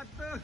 ਲੱਤ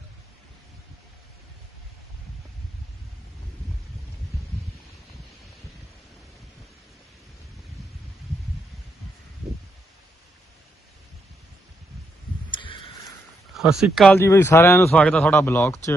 ਸਤਿ ਸ਼੍ਰੀ ਅਕਾਲ ਜੀ ਬਈ ਸਾਰਿਆਂ ਨੂੰ ਸਵਾਗਤ ਹੈ ਤੁਹਾਡਾ ਬਲੌਗ 'ਚ।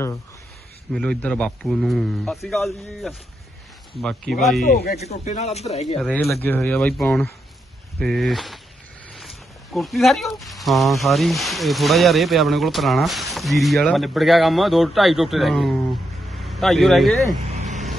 ਮਿਲੋ ਇੱਧਰ ਬਾਪੂ ਨੂੰ। ਸਤਿ ਸ਼੍ਰੀ ਅਕਾਲ ਜੀ। ਬਾਕੀ ਬਸ ਬਾਈ ਹੋ ਗਿਆ ਕਿ ਟੋਟੇ ਨਾਲ ਅੱਧ ਰਹਿ ਗਿਆ। ਰੇ ਲੱਗੇ ਹੋਏ ਆ ਬਾਈ ਪਾਉਣ। ਤੇ ਕੁਰਤੀ ਸਾਰੀ ਉਹ? ਹਾਂ ਸਾਰੀ। ਇਹ ਥੋੜਾ ਜਿਹਾ ਰੇ ਪਿਆ ਆਪਣੇ ਕੋਲ ਪੁਰਾਣਾ ਜੀਰੀ ਵਾਲਾ। ਨਿਬੜ ਗਿਆ ਕੰਮ ਦੋ ਢਾਈ ਟੋਟੇ ਰਹਿ ਗਏ। ਹਾਂ, ਢਾਈ ਹੋ ਰਹਿ ਗਏ?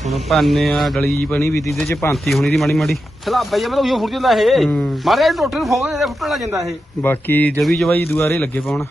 ਹੁਣ ਪਾਨੇ ਆ ਡਲੀ ਜੀ ਬਣੀ ਵੀ ਤੀ ਤੇ ਚ ਭਾਂਤੀ ਹੋਣੀ ਦੀ ਮਾੜੀ ਮਾੜੀ। ਸਲਾਬਾ ਹੀ ਆ, ਮੈਂ ਤਾਂ ਉਹੀ ਫੁੱਟ ਜਾਂਦਾ ਇਹ। ਹੂੰ। ਮਾਰੇ ਟੋਟੇ ਨੂੰ ਫੋਗ ਦੇ ਫੁੱਟਣ ਲੱਗ ਜਾਂਦਾ ਇਹ। ਬਾਕੀ ਜਵੀ ਜਵਾਈ ਦੁਆਰੇ ਲੱਗੇ ਪਾਉਣ।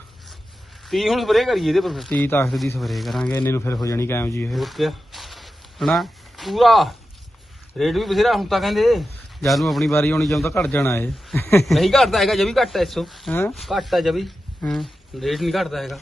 ਤੀ ਹੁਣ ਸਪਰੇ ਕਰੀਏ ਇਹਦੇ ਪਰ ਫਿਰ। 30 ਤਾਕਤ ਦੀ ਸਪਰੇ ਕਰਾਂਗੇ ਇੰਨੇ ਨੂੰ ਫਿਰ ਹੋ ਜਾਣੀ ਕਾਇਮ ਜੀ ਇਹ। ਹੋਰ ਕਿਆ? ਹਨਾ? ਪੂਰਾ। ਰੇਟ ਵੀ ਬਥੇਰਾ ਹੁਣ ਤਾਂ ਕਹਿੰਦੇ। ਜਦ ਨੂੰ ਆਪਣੀ ਵਾਰੀ ਆਉਣੀ ਜਦੋਂ ਤਾਂ ਘਟ ਜਾਣਾ ਏ ਨਹੀਂ ਘਟਦਾ ਹੈਗਾ ਜਵੀ ਘਟਦਾ ਇਸੋ ਹਾਂ? ਘਟਦਾ ਜਵੀ ਹਾਂ? ਰੇਟ ਨਹੀਂ ਘਟਦਾ ਹੈਗਾ।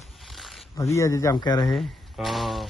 ਵਧੀਆ ਜੇ ਚਮਕਿਆ ਰਹੇ। ਹਾਂ।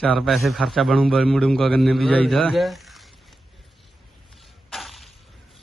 ਚਾਰ ਪੈਸੇ ਖਰਚਾ ਬਣੂ ਮੁੜੂਗਾ ਗੰਨੇ ਵੀ ਜਾਈਦਾ।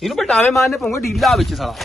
ਇਹਨੂੰ ਪਲਟਾਵੇਂ ਮਾਰਨੇ ਪਉਂਗੇ ਢੀਲਾ ਵਿੱਚ ਸਾਲਾ।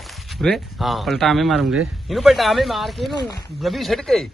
ਉਰੇ? ਹਾਂ। ਪਲਟਾਵੇਂ ਮਾਰੂੰਗੇ। ਇਹਨੂੰ ਪਲਟਾਵੇਂ ਮਾਰ ਕੇ ਇਹਨੂੰ ਜਬੀ ਛਿੜ ਕੇ।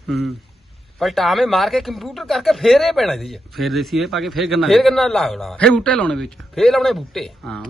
ਹੂੰ ਪਲਟਾਵੇਂ ਮਾਰ ਕੇ ਕੰਪਿਊਟਰ ਕਰਕੇ ਫੇਰ ਇਹ ਪੈਣਾ ਜੀ। ਫੇਰ ਦੇਸੀ ਇਹ ਪਾ ਕੇ ਫੇਰ ਗੰਨਾ ਫੇਰ ਕਰਨਾ ਲਾਉਣਾ ਫੇਰ ਬੂਟੇ ਲਾਉਣੇ ਵਿੱਚ। ਫੇਰ ਲਾਉਣੇ ਬੂਟੇ। ਹਾਂ।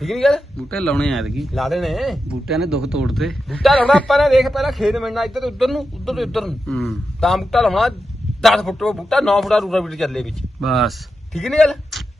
ਠੀਕ ਨਹੀਂ ਗੱਲ? ਬੂਟੇ ਲਾਉਣੇ ਐਤਕੀ। ਲਾ ਦੇਣੇ। ਬੂਟਿਆਂ ਨੇ ਦੁੱਖ ਤੋੜਤੇ। ਬੂਟਾ ਲਾਉਣਾ ਆਪਾਂ ਨੇ ਦੇਖ ਪਹਿਲਾਂ ਖੇਤ ਮਿਲਣਾ ਇੱਧਰ ਤੋਂ ਉੱਧਰ ਨੂੰ ਉੱਧਰ ਤੋਂ ਉੱਧਰ ਨੂੰ। ਹੂੰ। ਤਾਂ ਬੂਟਾ ਲਾਉਣਾ 10 ਫੁੱਟ ਉਹ ਬੂਟਾ 9 ਫੁੱਟਾ ਰੂਟਾ ਵੀਟ ਚੱਲੇ ਵਿੱਚ। ਬਸ। ਠੀਕ ਨਹੀਂ ਗੱਲ?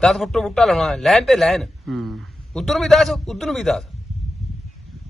10 ਫੁੱਟ ਬੂਟਾ ਲਾਉਣਾ ਲਾਈਨ ਤੇ ਲਾਈਨ ਹੂੰ। ਉਧਰ ਵੀ 10 ਉਧਰ ਨੂੰ ਵੀ 10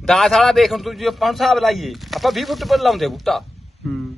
10 ਵਾਲਾ ਦੇਖ ਹੁਣ ਤੂੰ ਜੇ ਆਪਾਂ ਹਿਸਾਬ ਲਾਈਏ ਆਪਾਂ 20 ਫੁੱਟ ਪਰ ਲਾਉਂਦੇ ਬੂਟਾ। ਹੂੰ।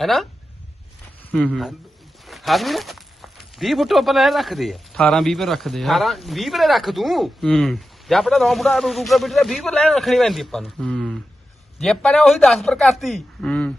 ਹੈਨਾ? ਹੂੰ ਹੂੰ। ਖਾਸ ਵੀ ਨਾ? 20 ਫੁੱਟ ਲਾਈਨ ਰੱਖਦੇ ਆ। 18 20 ਪਰ ਰੱਖਦੇ ਆ। 18 20 ਪਰ ਰੱਖ ਤੂੰ। ਹੂੰ। ਜੇ ਆਪਣਾ 9 ਫੁੱਟਾ ਰੂਟਾ ਵੀਟ ਦਾ 20 ਪਰ ਲਾਈਨ ਰੱਖਣੀ ਪੈਂਦੀ ਆਪਾਂ ਨੂੰ। ਹੂੰ। ਜੇ ਆਪਾਂ ਨੇ ਉਹੀ 10 ਪਰ ਕਰਤੀ ਹੂੰ।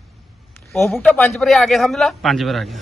ਉਹ ਬੂਟਾ 5 ਪਰੇ ਆ ਗਿਆ ਸਮਝ ਲਾ? ਪੰਜ ਪਰ ਆ ਗਿਆ।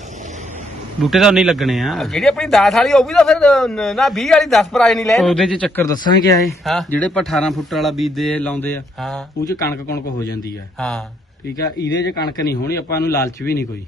ਬੂਟੇ ਤਾਂ ਨਹੀਂ ਲੱਗਣੇ ਆ। ਜਿਹੜੀ ਆਪਣੀ 10 ਵਾਲੀ ਉਹ ਵੀ ਤਾਂ ਫਿਰ ਨ- ਨਾ 20 ਵਾਲੀ 10 ਪਰ ਆਏ ਨਹੀਂ ਲੈ। ਉਹਦੇ 'ਚ ਚੱਕਰ ਦੱਸਾਂ ਕਿਆ ਹੈ। ਹਾਂ ਜਿਹੜੇ ਆਪਾਂ 18 ਫੁੱਟ ਵਾਲਾ ਬੀਜਦੇ ਲਾਉਂਦੇ ਆ ਹਾਂ। ਉਹ 'ਚ ਕਣਕ ਕਣਕ ਹੋ ਜਾਂਦੀ ਆ। ਹਾਂ। ਠੀਕ ਆ? ਇਹਦੇ 'ਚ ਕਣਕ ਨਹੀਂ ਹੋਣੀ ਆਪਾਂ ਨੂੰ ਲਾਲਚ ਵੀ ਨਹੀਂ ਕੋਈ।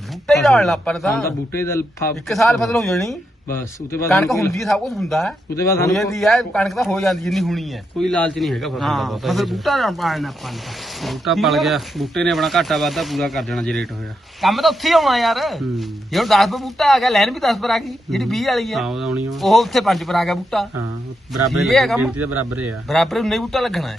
ਬੂਟੇ ਹੀ ਲਾਉਣ ਲੱਗ ਪਣ ਸਾਨੂੰ ਤਾਂ ਤਾਂ ਬੂਟੇ ਦਾ ਫ- ਇੱਕ ਸਾਲ ਫਸਲ ਹੋ ਜਾਣੀ। ਬਸ ਉਤੇ ਬਾਅਦ ਕਣਕ ਹੁੰਦੀ ਹੈ ਸਭ ਕੁਝ ਹੁੰਦਾ ਹੈ। ਉਹਦੇ ਬਾਅਦ ਹੋ ਸਾਨੂੰ ਜਾਂਦੀ ਹੈ ਕਣਕ ਤਾਂ ਹੋ ਜਾਂਦੀ ਜਿੰਨੀ ਹੋਣੀ ਹੈ। ਕੋਈ ਲਾਲਚ ਨਹੀਂ ਹੈਗਾ ਫਸਲ ਦਾ ਬਹੁਤਾ ਫਸਲ ਬੂਟਾ ਨਾ ਪਾਲਣਾ ਆਪਾਂ ਨੂੰ ਤਾਂ। ਬੂਟਾ ਪਲ ਗਿਆ ਬੂਟੇ ਨੇ ਆਪਣਾ ਘਾਟਾ ਵਾਧਾ ਪੂਰਾ ਕਰ ਦੇਣਾ ਜੇ ਰੇਟ ਹੋਇਆ। ਕੰਮ ਤਾਂ ਉੱਥੇ ਹੀ ਆਉਣਾ ਯਾਰ। ਹੂੰ। ਜੇ ਹੁਣ 10 ਪਰ ਬੂਟਾ ਆ ਗਿਆ ਲੈਣ ਵੀ 10 ਪਰ ਆ ਗਈ ਜਿਹੜੀ 20 ਵਾਲੀ ਹਾਂ। ਹੈ ਉਹ ਆਉਣੀ ਆ। ਉਹ ਉੱਥੇ 5 ਪਰ ਆ ਗਿਆ ਬੂਟਾ। ਹਾਂ ਬਰਾਬਰ ਠੀਕ ਹੈ ਕੰਮ। ਗਿਣਤੀ ਦਾ ਬਰਾਬਰ ਹੀ ਆ। ਬਰਾਬਰ ਉਨੇ ਬੂਟਾ ਲੱਗਣਾ ਹੈ।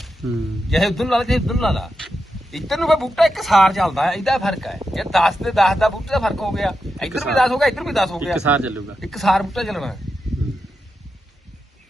ਹੂੰ। ਜਿਹੇ ਉਧਰ ਲਾ ਲਾ ਚਾਹੇ ਉਧਰ ਲਾ ਲਾ। ਇੱਧਰ ਨੂੰ ਫਿਰ ਬੂਟਾ ਇੱਕ ਸਾਰ ਚੱਲਦਾ ਹੈ ਇਹਦਾ ਫ਼ਰਕ ਹੈ। ਇਹ 10 ਤੇ 10 ਦਾ ਬੂਟੇ ਦਾ ਫ਼ਰਕ ਹੋ ਗਿਆ। ਇੱਧਰ ਵੀ 10 ਹੋ ਗਿਆ ਇੱਧਰ ਵੀ 10 ਹੋ ਗਿਆ। ਇੱਕ ਸਾਰ ਚੱਲੂਗਾ। ਇੱਕ ਸਾਰ ਬੂਟਾ ਚੱਲਣਾ।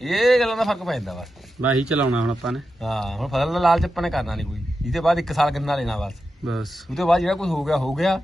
ਇਹ ਗੱਲਾਂ ਦਾ ਫ਼ਰਕ ਪੈ ਜਾਂਦਾ ਬਸ। ਬਾਹੀ ਚਲਾਉਣਾ ਹੁਣ ਆਪਾਂ ਨੇ। ਹਾਂ ਹੁਣ ਫਸਲ ਦਾ ਲਾਲਚ ਆਪਾਂ ਨੇ ਕਰਨਾ ਨਹੀਂ ਕੋਈ। ਇਹਦੇ ਬਾਅਦ ਇੱਕ ਸਾਲ ਗੰਨਾ ਲੈਣਾ ਬਸ। ਬਸ। ਉਹਦੇ ਬਾਅਦ ਜਿਹੜਾ ਕੁਝ ਹੋ ਗਿਆ ਹੋ ਗਿਆ।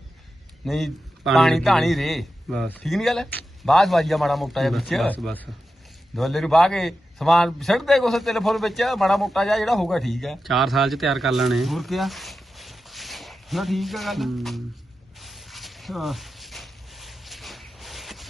ਨਹੀਂ ਪਾਣੀ ਧਾਣੀ ਰੇ। ਬਸ। ਠੀਕ ਨਹੀਂ ਗੱਲ? ਬਾਸ ਵਾਜੀਆ ਮਾੜਾ ਮੋਟਾ ਜਿਹਾ ਵਿੱਚ ਬਸ ਬਸ। ਦੋਲੇ ਨੂੰ ਸਮਾਨ ਛੱਡਦੇ ਕੁਛ ਟੈਲੀਫੋਨ ਵਿੱਚ ਮਾੜਾ ਮੋਟਾ ਜਿਹਾ ਜਿਹੜਾ ਹੋਊਗਾ ਠੀਕ ਹੈ। 4 ਸਾਲ ਚ ਤਿਆਰ ਕਰ ਲੈਣੇ। ਹੋਰ ਕੀ ਨਾ ਠੀਕ ਹੈ ਗੱਲ। ਹੂੰ। ਹਾਂ।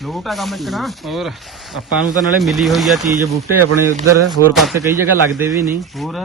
ਲੋਟ ਆ ਕੰਮ ਇੱਕ ਨਾ। ਹੋਰ ਆਪਾਂ ਨੂੰ ਤਾਂ ਨਾਲੇ ਮਿਲੀ ਹੋਈ ਆ ਚੀਜ਼ ਬੂਟੇ ਆਪਣੇ ਉੱਧਰ ਹੋਰ ਪਾਸੇ ਕਈ ਜਗ੍ਹਾ ਲੱਗਦੇ ਵੀ ਨਹੀਂ। ਹੋਰ?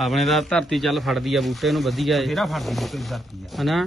ਆਪਣੇ ਦਾ ਧਰਤੀ ਚੱਲ ਫੜਦੀ ਆ ਬੂਟੇ ਨੂੰ ਵਧੀਆ ਏ। ਤੇਰਾ ਫੜਦੀ ਬੂਟੇ ਦੀ ਧਰਤੀ ਆ। ਹਨਾ?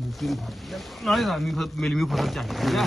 ਬੂਟੇ ਨੂੰ ਫੜਦੀ ਆ। ਨਾਲੇ ਰਾਮੀ ਮਿਲ ਵੀ ਫਸਲ ਚਾਹੀਦੀ ਆ।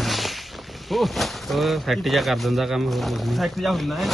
ਉਹ ਉਹ ਸੈੱਟ ਜਾ ਕਰ ਦਿੰਦਾ ਕੰਮ ਹੋਰ ਕੁਝ ਨਹੀਂ। ਸੈਕਟ ਜਾ ਹੁੰਦਾ ਹੈ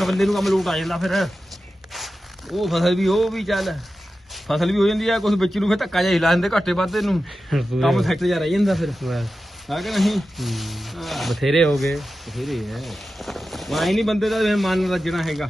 ਕਬੱਲੇ ਨੂੰ ਕੰਮ ਲੋਟ ਆ ਜਾਂਦਾ ਫਿਰ। ਉਹ ਫਸਲ ਵੀ ਉਹ ਵੀ ਚੱਲ। ਫਸਲ ਵੀ ਹੋ ਜਾਂਦੀ ਆ ਕੁਝ ਵਿੱਚ ਨੂੰ ਫਿਰ ਧੱਕਾ ਜਿਹਾ ਹਿਲਾ ਦਿੰਦੇ ਘੱਟੇ ਵਾਧੇ ਨੂੰ ਕੰਮ ਸੈਕਟ ਜਾ ਰਹਿ ਜਾਂਦਾ ਫਿਰ। ਹੈ ਕਿ ਨਹੀਂ? ਬਥੇਰੇ ਹੋ ਗਏ। ਬਥੇਰੇ ਹੈ। ਵਾਈ ਨਹੀਂ ਬੰਦੇ ਦਾ ਮਨ ਰੱਜਣਾ ਹੈਗਾ।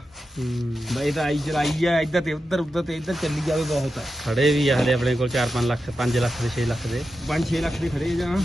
ਬਈ ਤਾਂ ਆਈ ਚਲਾਈ ਆ ਇੱਧਰ ਤੇ ਉੱਧਰ ਉੱਧਰ ਤੇ ਇੱਧਰ ਚੱਲੀ ਜਾਵੇ ਬਹੁਤ। ਹੈ ਖੜੇ ਵੀ ਆ ਹਲੇ ਆਪਣੇ ਕੋਲ 4-5 ਲੱਖ 5 ਲੱਖ ਦੇ 6 ਲੱਖ ਦੇ। 5-6 ਲੱਖ ਦੇ ਖੜੇ ਜਾਂ।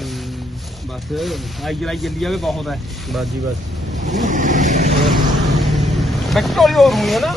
ਬਸ ਆਈ ਚਲਾਈ ਚੱਲੀ ਜਾਵੇ ਬਹੁਤ ਹੈ। ਬਾਜੀ ਬਸ ਹੈ ਨਾ।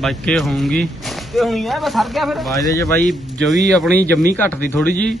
ਬਾਈਕੇ ਹੋਊਗੀ? ਤੇ ਹੋਣੀ ਹੈ ਬਸ ਸਰ ਗਿਆ ਫਿਰ। ਬਾਜਦੇ ਜੇ ਬਾਈ ਜੋ ਵੀ ਆਪਣੀ ਜੰਮੀ ਘਟਦੀ ਥੋੜੀ ਜੀ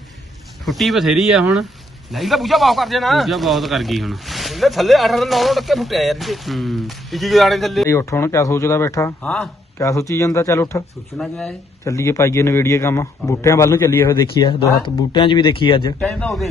ਫੁੱਟੀ ਬਥੇਰੀ ਆ ਹੁਣ। ਨਹੀਂ ਤਾਂ ਬੂਝਾ ਬਾਹ ਕਰ ਜਾਣਾ ਦੂਜਾ ਬਹੁਤ ਕਰ ਗਈ ਹੁਣ। ਇਹਦੇ ਥੱਲੇ 8 9 ਟੱਕੇ ਫੁੱਟਿਆ ਯਾਰ ਇਹਦੇ। ਹੂੰ। ਇੱਕ ਇੱਕ ਦਾਣੇ ਥੱਲੇ। ਬਈ ਉੱਠ ਹੁਣ ਕਿਆ ਸੋਚਦਾ ਬੈਠਾ? ਹਾਂ। ਕਿਆ ਸੋਚੀ ਜਾਂਦਾ ਚੱਲ ਉੱਠ। ਸੋਚਣਾ ਕਿਆ ਹੈ ਚੱਲੀਏ ਪਾਈਏ ਨਵੇੜੀਏ ਕੰਮ। ਬੂਟਿਆਂ ਵੱਲ ਨੂੰ ਚੱਲੀਏ ਫਿਰ ਦੇਖੀਏ ਦੋ ਹੱਥ ਬੂਟਿਆਂ 'ਚ ਵੀ ਦੇਖੀਏ ਅੱਜ। ਕਹਿੰਦਾ ਉਹ ਦੇਖ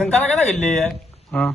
ਗੰਗਾ ਦਾ ਕਹਿੰਦਾ ਗਿੱਲੇ ਐ ਹਾਂ।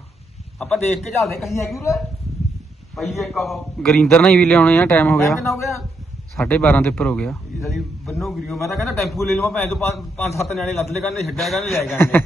ਆਪਾਂ ਦੇਖ ਕੇ ਚੱਲਦੇ ਕਹੀ ਹੈਗੀ ਉਰੇ? ਪਈ ਇੱਕ ਉਹ। ਗਰਿੰਦਰ ਵੀ ਲਿਆਉਣੇ ਆ ਟਾਈਮ ਹੋ ਗਿਆ। ਕਿੰਨਾ ਹੋ ਗਿਆ? 12:30 ਦੇ ਉੱਪਰ ਹੋ ਗਿਆ। ਸਾਡੀ ਬੰਨੋ ਗਿਰਿਓ ਮੈਂ ਤਾਂ ਕਹਿੰਦਾ ਟੈਂਪੂ ਲੈ ਲਵਾਂ ਭੈਣ ਤੋਂ ਪੰਜ ਸੱਤ ਨਿਆਣੇ ਲੱਦ ਲੈ ਕਰਨੇ ਛੱਡਿਆ ਕਰਨੇ ਲੈ ਕਰਨੇ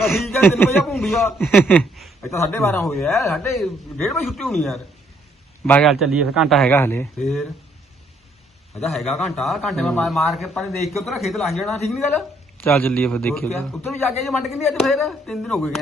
ਤਾਂ ਠੀਕ ਹੈ ਤੈਨੂੰ ਵਜਾ ਭੁੰਡੀਆ ਇਹ ਤਾਂ 12:30 ਹੋਏ ਐ ਸਾਡੇ 1:30 ਵਜੇ ਛੁੱਟੀ ਹੋਣੀ ਯਾਰ। ਚੱਲੀਏ ਫਿਰ ਘੰਟਾ ਹੈਗਾ ਹਲੇ। ਫੇਰ? ਅਜਾ ਹੈਗਾ ਘੰਟਾ ਘੰਟੇ ਮੈਂ ਮਾਰ- ਕੇ ਦੇਖ ਕੇ ਖੇਤ ਲੱਗ ਜਾਣਾ ਠੀਕ ਨਹੀਂ ਗੱਲ? ਚੱਲ ਚੱਲੀਏ ਫਿਰ ਦੇਖੀਏ ਵੀ ਜਾ ਕੇ ਜੇ ਮੰਡ ਕਿੰਨੀ ਅੱਜ ਫੇਰ? ਤਿੰਨ ਦਿਨ ਹੋ ਗਏ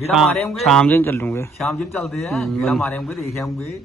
ਗੇੜਾ ਸ਼ਾਮ- ਮਾਰੇ ਹੋਣਗੇ ਸ਼ਾਮ ਨੂੰ ਚੱਲੂਗੇ। ਸ਼ਾਮ ਜੀ ਨੂੰ ਚੱਲਦੇ ਆ ਗੇੜਾ ਮਾਰੇ ਹੋਣਗੇ ਦੇਖ ਆਉਂਗੇ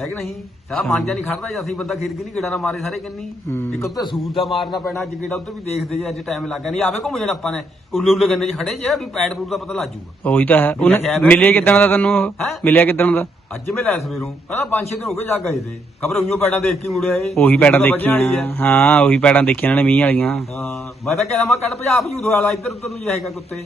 ਹੈ ਕਿ ਨਹੀਂ? ਸਾਰਾ ਮਨ ਜਾ ਨਹੀਂ ਖੜਦਾ ਜੇ ਅਸੀਂ ਬੰਦਾ ਖੇਡ ਕੇ ਨਹੀਂ ਗੇੜਾ ਨਾ ਮਾਰੇ ਸਾਰੇ ਕੰਨੀ। ਇੱਕ ਉੱਤੇ ਸੂਰ ਦਾ ਮਾਰਨਾ ਪੈਣਾ ਅੱਜ ਗੇੜਾ ਉੱਧਰ ਵੀ ਦੇਖਦੇ ਜੇ ਅੱਜ ਟਾਈਮ ਲੱਗਾ ਨਹੀਂ ਆਵੇ ਘੁੰਮ ਜਾਣਾ ਆਪਾਂ ਨੇ। ਉੱਲੇ ਉੱਲੇ ਗੰਨੇ 'ਚ ਖੜੇ ਜੇ ਵੀ ਪੈਡ ਪੂਰ ਦਾ ਪਤਾ ਲੱਗ ਜੂਗਾ। ਉਹੀ ਤਾਂ ਹੈ। ਉਹਨੇ ਵੀ ਕਿਦਾਂ ਦਾ ਤੈਨੂੰ ਉਹ? ਹੈਂ? ਮਿਲਿਆ ਕਿਦਾਂ ਦਾ? ਅੱਜ ਮੈਂ ਲੈ ਸਵੇਰੋਂ। ਕਹਿੰਦਾ ਪੰਜ ਛੇ ਦਿਨ ਹੋ ਗਏ ਜਾ ਗਏ ਤੇ। ਖਬਰ ਉਈਓ ਪੈੜਾਂ ਦੇਖ ਕੇ ਮੁੜਿਆ ਇਹ। ਉਹੀ ਪੈੜਾਂ ਦੇਖੀਆਂ ਹੈ। ਹਾਂ ਉਹੀ ਪੈੜਾਂ ਦੇਖੀਆਂ ਇਹਨਾਂ ਨੇ ਮੀਂਹ ਵਾਲੀਆਂ। ਹਾਂ ਮੈਂ ਤਾਂ ਕਹਿੰਦਾ ਮੈਂ ਕੱਢ ਭਜਾ ਭਜੂਦ ਵਾਲਾ ਇੱਧਰ ਉੱਧਰ ਨੂੰ ਜਾਏਗਾ ਕੁੱਤੇ।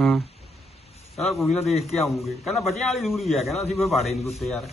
ਹਾਂ। ਕਹਿੰਦਾ ਕੋਈ ਨਾ ਦੇਖ ਕੇ ਆਉਂਗੇ ਕਹਿੰਦਾ ਬੱਚਿਆਂ ਵਾਲੀ ਦੂਰੀ ਹੈ ਕਹਿੰਦਾ ਅਸੀਂ ਫੇ ਬਾੜੇ ਨਹੀਂ ਕੁੱਤੇ ਯਾਰ।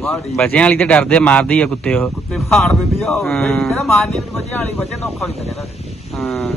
ਬਾੜੀ ਬੱਚਿਆਂ ਵਾਲੀ ਤੇ ਡਰਦੇ ਆ, ਮਾਰਦੀ ਆ ਕੁੱਤੇ ਉਹ। ਕੁੱਤੇ ਫਾੜ ਦਿੰਦੀ ਆ ਉਹ। ਹਾਂ। ਕਹਿੰਦਾ ਮਾਰਨੀ ਵੀ ਬੱਚਿਆਂ ਵਾਲੀ ਬੱਚੇ ਤਾਂ ਔਖਾ ਨਹੀਂ ਕਹਿੰਦਾ। ਹਾਂ।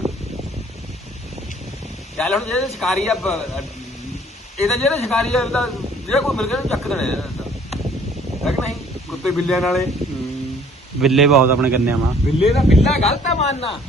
ਚੱਲ ਹੁਣ ਜਿਹੜੇ ਸ਼ਿਕਾਰੀ ਆ ਬ- ਇਹਦਾ ਜਿਹੜਾ ਸ਼ਿਕਾਰੀ ਆ ਇਹਦਾ ਜਿਹੜਾ ਕੋਈ ਮਿਲ ਗਿਆ ਉਹਨੂੰ ਚੱਕ ਦੇਣਾ। ਹੈ ਕਿ ਨਹੀਂ? ਕੁੱਤੇ ਬਿੱਲਿਆਂ ਨਾਲੇ। ਹਮ, ਬਿੱਲੇ ਬਹੁਤ ਆਪਣੇ ਕੰਨਿਆਂ ਮਾ ਬਿੱਲੇ ਦਾ ਬਿੱਲਾ ਗਲਤ ਆ ਮੰਨਣਾ।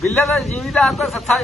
ਬਿੱਲਾ ਦਾ ਜੀਵੀਦਾਰ ਤਾਂ ਸੱਚਾ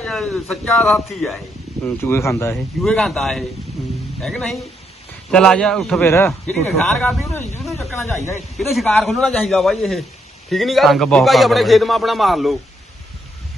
ਸੱਚਾ ਸਾਥੀ ਆ ਇਹ। ਚੂਹੇ ਖਾਂਦਾ ਇਹ। ਜੂਏ ਖਾਂਦਾ ਇਹ। ਹੈ। ਕਿ ਨਹੀਂ? ਚੱਲ ਆ ਜਾ ਉੱਠ ਫਿਰ। ਜਿਹੜੀ ਉੱਠ। ਗਾਰ ਕਰਦੀ ਉਹਨੂੰ ਜਿਹਨੂੰ ਚੱਕਣਾ ਚਾਹੀਦਾ ਹੈ। ਇਹਦਾ ਸ਼ਿਕਾਰ ਖੁੱਲਣਾ ਚਾਹੀਦਾ ਬਾਈ ਇਹ। ਠੀਕ ਨਹੀਂ ਗੱਲ ਤੰਗ ਬਹੁਤ ਭਾਈ ਆਪਣੇ ਖੇਤ ਮਾ ਆਪਣਾ ਮਾਰ ਲਓ।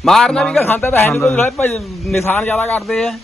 ਮਾਰਨਾ ਵੀ ਕਿ ਖਾਂਦਾ ਤਾਂ ਹੈ ਨਹੀਂ ਖਾਂਦਾ। ਕੋਈ ਭਾਈ ਨਿਸ਼ਾਨ ਜ਼ਿਆਦਾ ਕਰਦੇ ਆ।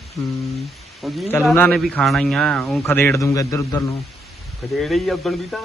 ਜੀ ਚੱਲ ਉਹਨਾਂ ਨੇ ਵੀ ਖਾਣਾ ਹੀ ਆ ਉਹ ਖਦੇੜ ਦੂੰਗਾ ਇੱਧਰ ਉੱਧਰ ਨੂੰ। ਖਦੇੜੇ ਹੀ ਉਦਣ ਵੀ ਤਾਂ।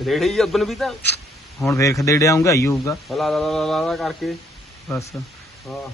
ਖਦੇੜੇ ਹੀ ਉਦਣ ਵੀ ਤਾਂ। ਹੁਣ ਫੇਰ ਖਦੇੜਿਆ ਆਉਂਗਾ ਹੀ ਹੋਊਗਾ। ਲਾ ਲਾ ਲਾ ਲਾ ਲਾ ਕਰਕੇ। ਬਸ। ਹਾਂ।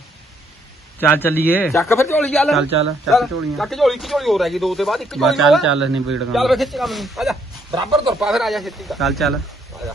ਚੱਲ ਚੱਲੀਏ। ਚੱਕ ਫਿਰ ਝੋਲੀ ਚੱਲ। ਚੱਲ ਚੱਲ ਚੱਕ ਝੋਲੀਆਂ ਚੱਕ ਝੋਲੀ ਇੱਕ ਝੋਲੀ ਹੋਰ ਹੈਗੀ ਦੋ ਤੇ ਬਾਅਦ ਇੱਕ ਬਸ ਝੋਲੀ ਚੱਲ ਹੋਰ। ਆ। ਚੱਲ ਨਹੀਂ ਵੇਟ ਚੱਲ ਕਰ ਫਿਰ ਖਿੱਚ ਕੰਮ ਨੂੰ। ਆ ਜਾ ਬਰਾਬਰ ਤੁਰ ਪਾ ਫਿਰ ਆ ਜਾ ਛੇਤੀ ਦਾ ਚੱਲ ਚੱਲ। ਆ ਜਾ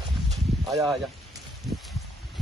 ਆ ਜਾ ਆ ਜਾ।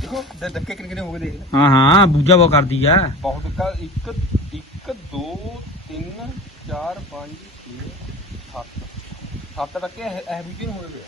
ਦੇਖੋ ਦੇ ਧੱਕੇ ਕਿੰਨੇ ਕਿੰਨੇ ਹੋ ਗਏ ਦੇਖ ਲੈ। ਹਾਂ ਹਾਂ ਬੂਜਾ ਬਹੁਤ ਕਰਦੀ ਆ। ਬਹੁਤ ਕਾ 1 1 2 3 4 5 6 7 7 ਟੱਕੇ ਇਹ ਇਹ ਬੀਜੇ ਹੋਏ ਵੇ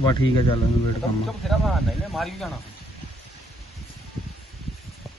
ਬਸ ਠੀਕ ਆ ਚੱਲ ਵੇਟ ਤਾਂ ਕੰਮ ਚੁੱਪ ਤੇਰਾ ਬਣਾ ਨਹੀਂ ਮੈਂ ਮਾਰੀ ਵੀ ਜਾਣਾ।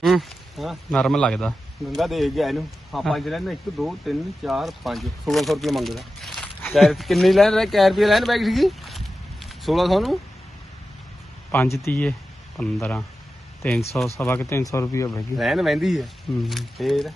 ਹੂੰ। ਹਾਂ। ਨਰਮ ਲੱਗਦਾ। ਗੰਗਾ ਦੇਖ ਗਿਆ ਇਹਨੂੰ ਹਾਂ। ਪੰਜ ਲੈਣ 1 2 3 4 5 1600 ਰੁਪਏ ਮੰਗਦਾ। ਕੈਰ ਕਿੰਨੀ ਲੈਣ ਰਿਹਾ ਕੈ ਰੁਪਏ ਲੈਣ ਬੈਗ ਸੀਗੀ? 1600 ਨੂੰ? 5 ਤੀਏ 15 300 ਸਵਾ ਕੇ 300 ਰੁਪਏ ਬੈਗੀ ਲੈਣ ਵੈਂਦੀ ਹੈ। ਹੂੰ। ਫੇਰ?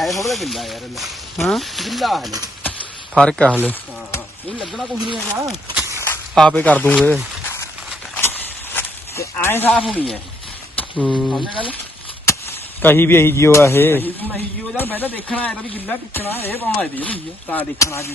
ਐ ਥੋੜਾ ਗਿੱਲਾ ਯਾਰ ਇਹਦਾ। ਹਾਂ। ਗਿੱਲਾ ਹਲੇ। ਫ਼ਰਕ ਆ ਹਲੇ। ਹਾਂ ਇਹ ਲੱਗਣਾ ਕੁਝ ਨਹੀਂ ਹੈਗਾ। ਆਪੇ ਕਰ ਦੂੰਗੇ। ਤੇ ਐ ਸਾਫ਼ ਹੋਣੀ ਹੈ। ਹੂੰ। ਸਮਝ ਗੱਲ। ਕਹੀ ਵੀ ਇਹੀ ਜਿਓ ਆ ਇਹ। ਨਹੀਂ ਤੂੰ ਨਹੀਂ ਜੀ ਉਹਦਾ ਮੈਂ ਤਾਂ ਦੇਖਣਾ ਆਇਆ ਤਾਂ ਵੀ ਗਿੱਲਾ ਕਿੱਕਣਾ ਇਹ ਪਾਉਣਾ ਇਹਦੀ ਭਈ ਤਾਂ ਦੇਖਣਾ ਜੀ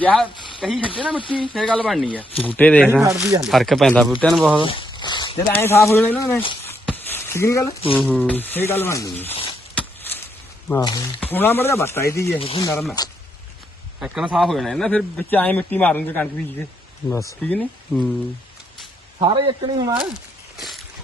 ਯਾ ਕਹੀ ਛੱਡੇ ਨਾ ਮਿੱਟੀ ਫੇਰ ਗੱਲ ਬਣਨੀ ਆ। ਬੂਟੇ ਦੇਖ ਛੱਡਦੀ ਫ਼ਰਕ ਪੈਂਦਾ ਬੂਟਿਆਂ ਨੂੰ ਬਹੁਤ। ਤੇ ਐ ਸਾਫ਼ ਹੋ ਜਾਣਾ ਇਹਨਾਂ ਨੇ। ਠੀਕ ਨਹੀਂ ਗੱਲ? ਹੂੰ ਹੂੰ। ਇਹ ਗੱਲ ਬਣਨੀ ਹੈ ਆਹੋ। ਹੁਣਾ ਮਰਦਾ ਬੱਤਾ ਇਹਦੀ ਇਹ ਕੋਈ ਨਰਮ ਹੈ ਇੱਕਣਾ ਸਾਫ਼ ਹੋ ਜਾਣਾ ਇਹਨਾਂ ਫਿਰ ਵਿੱਚ ਐ ਮਿੱਟੀ ਮਾਰੂਗੇ ਕਣਕ ਬੀਜ ਕੇ। ਬਸ। ਠੀਕ ਨਹੀਂ ਹੂੰ। ਸਾਰੇ ਇੱਕ ਨਹੀਂ ਹੋਣਾ।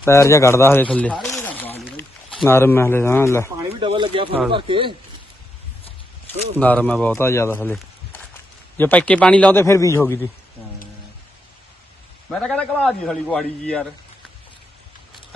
ਪੈਰ ਜਿਹਾ ਕੱਢਦਾ ਹਲੇ ਥੱਲੇ। ਨਰਮ ਹੈ ਹਲੇ ਤਾਂ ਲੈ। ਪਾਣੀ ਵੀ ਡਬਲ ਲੱਗਿਆ ਫੁੱਲ ਭਰ ਕੇ। ਨਰਮ ਹੈ ਬਹੁਤਾ ਜ਼ਿਆਦਾ ਹਲੇ ਜੇ ਪੱਕੇ ਪਾਣੀ ਲਾਉਂਦੇ ਫਿਰ ਬੀਜ ਹੋ ਗਈ ਦੀ। ਮੈਂ ਤਾਂ ਕਹਿੰਦਾ ਕਲਾ ਦੀ ਸਾਲੀ ਕੁਆੜੀ ਜੀ ਯਾਰ।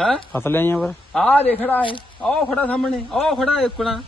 ਹੈ? ਪਤਲੇ ਆਈਆਂ ਪਰ ਆਹ ਦੇਖ ਖੜਾ ਹੈ ਆਹ ਖੜਾ ਸਾਹਮਣੇ ਆਹ ਖੜਾ ਇੱਕਣਾ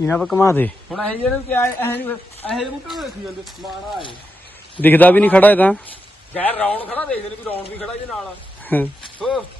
ਇਹਨਾਂ ਪਰ ਕਮਾ ਦੇ। ਹੁਣ ਇਹ ਜਿਹਨੂੰ ਕਿ ਇਹ ਇਹ ਇਹ ਬੂਟੇ ਨੂੰ ਦੇਖੀ ਜਾਂਦੇ ਮਾੜਾ ਹੈ ਦਿਖਦਾ ਵੀ ਨਹੀਂ ਖੜਾ ਇਹ ਤਾਂ। ਗੈਰ ਰਾਉਂਡ ਖੜਾ ਦੇਖਦੇ ਨੇ ਵੀ ਰਾਉਂਡ ਵੀ ਖੜਾ ਜੇ ਨਾਲ। ਹੋ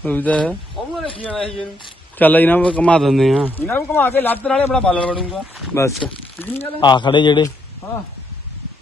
ਉਹ ਵੀ ਤਾਂ ਹੈ। ਉਹਨੂੰ ਦੇਖੀ ਜਾਣਾ ਇਹ ਜਿਹਨੂੰ ਚੱਲ ਇਹਨਾਂ ਪਰ ਕਮਾ ਦਿੰਦੇ ਆ ਇਹਨਾਂ ਨੂੰ ਘੁਮਾ ਕੇ ਲੱਤ ਨਾਲੇ ਆਪਣਾ ਬਾਲਣ ਬਣੂਗਾ ਬਸ। ਠੀਕ ਨਹੀਂ ਗੱਲ? ਆ ਖੜੇ ਜਿਹੜੇ। ਹਾਂ।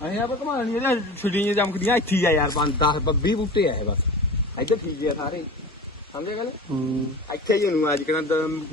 ਅਸੀਂ ਆਪਾਂ ਘੁਮਾ ਲੈਣੀ ਇਹਦੇ ਛੁੱਟੀਆਂ ਜਮਕਦੀਆਂ ਇੱਥੇ ਆ ਯਾਰ 5 10 20 ਬੂਟੇ ਆ ਇਹ ਬਸ। ਇੱਧਰ ਠੀਕ ਆ ਸਾਰੇ। ਸਮਝੇ ਗੱਲ? ਹੂੰ। ਇੱਥੇ ਹੀ ਨੂੰ ਅੱਜ ਕਿਹੜਾ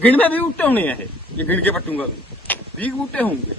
ਗਿਣਵੇਂ ਵੀ ਬੂਟੇ ਹੋਣੇ ਆ ਇਹ। ਜੇ ਗਿਣ ਕੇ ਪੱਟੂਗਾ। 20 ਬੂਟੇ ਹੋਣਗੇ।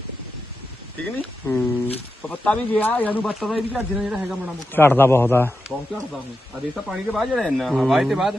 ਠੀਕ ਨਹੀਂ ਹੂੰ। ਪਪੱਤਾ ਵੀ ਗਿਆ ਯਾਰ ਨੂੰ ਬੱਤਾ ਦਾ ਇਹ ਵੀ ਝੱਜ ਨਾਲ ਜਿਹੜਾ ਹੈਗਾ ਮਣਾ ਬੂਟਾ ਘਟਦਾ ਬਹੁਤ ਆ। ਬਹੁਤ ਝੜਦਾ ਹੁਣ। ਆ ਦੇਖ ਤਾਂ ਪਾਣੀ ਦੇ ਬਾਅਦ ਜਿਹੜਾ ਇੰਨਾ ਹਵਾ ਤੇ ਬਾਅਦ।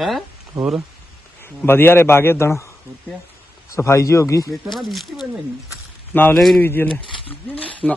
ਹੈ? ਹੋਰ? ਵਧੀਆ ਰੇ ਬਾਗੇ ਉਦਣ ਹੋਰ ਕੀ ਸਫ਼ਾਈ ਜੀ ਹੋ ਗਈ। ਮੇਤਰ ਨਾ ਬੀਜਤੀ ਬਣ ਨਹੀਂ? ਨਾਵਲੇ ਵੀ ਨਹੀਂ ਬੀਜੇ ਹਲੇ। ਬੀਜੀ ਨਹੀਂ ਨਾ।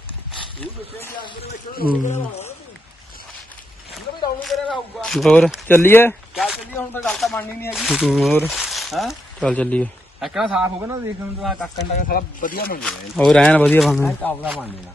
ਇਹਨੂੰ ਵੀ ਡਾਊਨ ਕਰੇਗਾ ਹੋਊਗਾ ਹੋਰ ਚੱਲੀਏ? ਚੱਲ ਚੱਲੀ ਹੁਣ ਤਾਂ ਗੱਲ ਤਾਂ ਬਣਨੀ ਨਹੀਂ ਹੈਗੀ। ਹੋਰ? ਹੈ? ਚੱਲ ਚੱਲੀਏ। ਐਕਣਾ ਸਾਫ਼ ਹੋਗਾ ਨਾ ਦੇਖ ਹੁਣ ਤਾਂ ਕੱਕਣ ਦਾ ਸਾਰਾ ਵਧੀਆ ਬਣ ਗਿਆ। ਹੋਰ ਐਨ ਵਧੀਆ ਬਣਨਾ ਬਣ ਜਾਣਾ।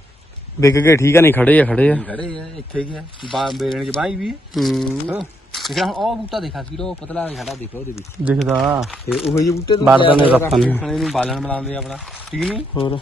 ਵਿਕ ਗਏ ਠੀਕ ਆ ਨਹੀਂ ਖੜੇ ਆ ਖੜੇ ਆ। ਖੜੇ ਆ ਇੱਥੇ ਗਿਆ ਬਾ ਬੇਲਣ ਚ ਬਾਈ ਵੀ ਹੂੰ। ਹੁਣ ਉਹ ਬੂਟਾ ਦੇਖਾ ਸੀ ਉਹ ਪਤਲਾ ਖੜਾ ਦੇਖੋ ਉਹਦੇ ਵਿੱਚ। ਦਿਖਦਾ। ਤੇ ਉਹ ਜਿਹੇ ਬੂਟੇ ਵੜਦਾ ਨੀ ਬਾਲਣ ਬਣਾਉਂਦੇ ਆ ਆਪਣਾ। ਠੀਕ ਨਹੀਂ? ਹੋਰ?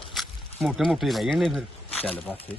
ਮੋਟੇ ਮੋਟੇ ਰਹਿ ਜਾਂਦੇ ਫਿਰ। ਚੱਲ ਪਾਸੇ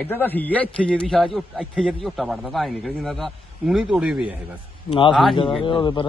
ਇੱਧਰ ਤਾਂ ਠੀਕ ਹੈ ਇੱਥੇ ਜੇ ਦੀ ਛਾਜ ਇੱਥੇ ਜੇ ਝੋਟਾ ਵੜਦਾ ਤਾਂ ਐ ਨਿਕਲ ਜਾਂਦਾ ਤਾਂ ਉਹਨੇ ਤੋੜੇ ਵੇ ਆ ਇਹ ਬਸ। ਨਾ ਆ ਹੈ। ਉਹਦੇ ਪਰ।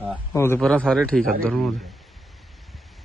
ਹਾਂ। ਉਹਦੇ ਪਰ ਸਾਰੇ ਠੀਕ ਆ ਉਧਰ ਨੂੰ ਉਹਦੇ।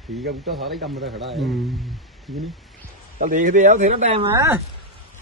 ਠੀਕ ਆ ਬੂਟਾ ਸਾਰਾ ਹੀ ਕੰਮ ਦਾ ਖੜਾ ਹੈ। ਹੂੰ। ਠੀਕ ਨਹੀਂ ਚੱਲ ਦੇਖਦੇ ਆ ਬਥੇਰਾ ਟਾਈਮ ਹੈ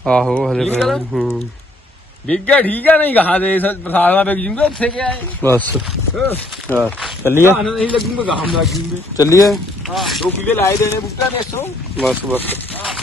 ਆਹੋ ਹਲੇ ਠੀਕ ਪਰ ਗੱਲ? ਹੂੰ। ਠੀਕ ਹੈ ਨਹੀਂ ਕਹਾ ਦੇ ਪ੍ਰਸਾਦ ਦਾ ਵਿਕ ਜੂਗਾ ਉੱਥੇ ਗਿਆ ਹੈ ਬਸ। ਹਾਂ ਹਾਂ ਚੱਲੀਏ। ਨਹੀਂ ਲੱਗੂਗਾ ਗਾਹਮ ਲੱਗ ਜੂਗੇ। ਚੱਲੀਏ। ਹਾਂ ਦੋ ਕਿਲੇ ਲਾਏ ਦੇਣੇ ਬੁੱਟਾ ਦੇ ਇਸਰੋਂ ਬਸ ਬਸ। ਹਾਂ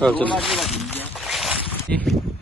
ਚੱਲ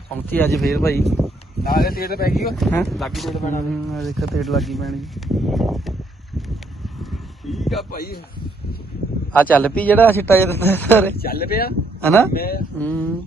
ਪਹੁੰਚੀ ਅੱਜ ਫੇਰ ਭਾਈ। ਨਾਲੇ ਤੇੜ ਪੈ ਗਈ ਉਹ ਹੈ? ਲੱਗੀ ਤੇੜ ਪੈਣਾ ਆ ਦੇਖ ਤੇੜ ਲੱਗੀ ਪੈਣੀ। ਠੀਕ ਆ ਭਾਈ। ਆ ਚੱਲ ਪਈ ਜਿਹੜਾ ਛਿੱਟਾ ਜਿਹਾ ਦਿੰਦਾ ਸਾਰੇ। ਚੱਲ ਪਿਆ। ਹਨਾ? ਮੈਂ ਹੂੰ।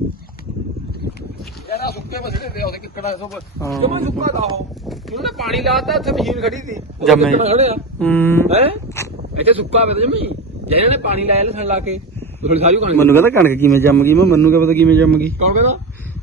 ਯਾਰ ਆਹ ਸੁੱਕੇ ਬਸੜੇ ਦੇ ਉਹਦੇ ਕਿੱਕੜਾ ਸੋ ਹਾਂ। ਜਮਾ ਸੁੱਕਾ ਦਾ ਉਹ। ਉਹਨੇ ਪਾਣੀ ਲਾਤਾ ਉੱਥੇ ਮਸ਼ੀਨ ਖੜੀ ਸੀ। ਜੰਮੇ। ਹੂੰ। ਹੈ। ਇੱਥੇ ਸੁੱਕਾ ਪਿਆ ਜਮੀ ਜਿਹਨਾਂ ਨੇ ਪਾਣੀ ਲਾਇਆ ਲਸਣ ਲਾ ਕੇ ਥੋੜੀ ਸਾਰੀ ਕਹਾਣੀ ਮੈਨੂੰ ਕਹਿੰਦਾ ਕਣਕ ਕਿਵੇਂ ਜੰਮ ਗਈ? ਮੈਂ ਮੈਨੂੰ ਪਤਾ ਕਿਵੇਂ ਜੰਮ ਗਈ। ਕੌਣ ਕਹਿੰਦਾ?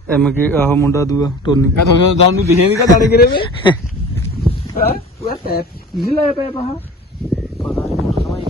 ਐਮ ਕੇ ਆਹ ਮੁੰਡਾ ਦੂਆ ਟੋਨੀ। ਕਹ ਤੁਹਾਨੂੰ ਤੁਹਾਨੂੰ ਦਿਖੇ ਨਹੀਂ ਕਾ ਦਾਣੇ ਗਿਰੇ ਵੇ। ਹੈ? ਉਹ ਟੈਪ ਨਹੀਂ ਲਾਇਆ ਪਿਆ ਬਾਹਰ ਪਤਾ ਨਹੀਂ ਮੋਟਰ ਕਮਾਈ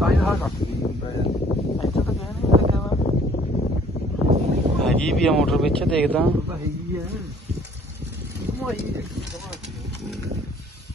ਤਾਂ ਹੀ ਹਾਲ ਕੱਟ ਗਈ ਹੁੰਦਾ ਯਾਰ ਇੱਥੇ ਤਾਂ ਕਹਿ ਨਹੀਂ ਲੱਗਿਆ ਵਾ ਹੈਗੀ ਵੀ ਆ ਮੋਟਰ ਵਿੱਚ ਦੇਖਦਾ। ਹੈਗੀ ਹੈ ਕਮਾਈ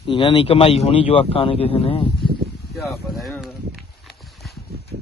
ਇਹਨਾਂ ਨੇ ਕਮਾਈ ਹੋਣੀ ਜਵਾਕਾਂ ਨੇ ਕਿਸੇ ਨੇ। ਕੀ ਪਤਾ ਇਹਨਾਂ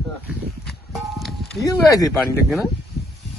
ਦਾ ਇਹ ਹੋਇਆ ਸੀ ਪਾਣੀ ਲੱਗੇ ਨਾ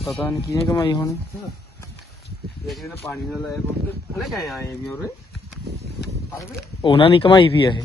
ਪਤਾ ਨਹੀਂ ਕਿਹਨੇ ਕਮਾਈ ਹੋਣੀ। ਕਿਸੇ ਨੇ ਪਾਣੀ ਨਾ ਲਾਇਆ ਕੋਲ ਤੇ ਹਲੇ ਕਹੇ ਆਏ ਵੀ ਉਰੇ। ਉਹਨਾਂ ਨੇ ਕਮਾਈ ਵੀ ਆ ਇਹ।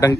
ਡੰਗ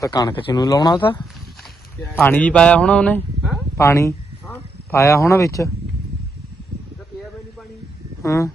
ਤਾਂ ਕਣਕ ਚ ਨੂੰ ਲਾਉਣਾ ਤਾਂ। ਪਾਣੀ ਵੀ ਪਾਇਆ ਹੋਣਾ ਉਹਨੇ। ਪਾਣੀ। ਪਾਇਆ ਹੋਣਾ ਵਿੱਚ। ਤਾਂ ਪਿਆ ਬਈ ਨਹੀਂ ਪਾਣੀ। ਹਾਂ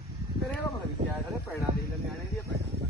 ਕਰੇ ਦਾ ਪਤਾ ਨਹੀਂ ਕਿਆ ਕਰੇ ਪੈੜਾ ਦੇ ਲੈ ਨਿਆਣੇ ਦੀ ਪੈੜਾ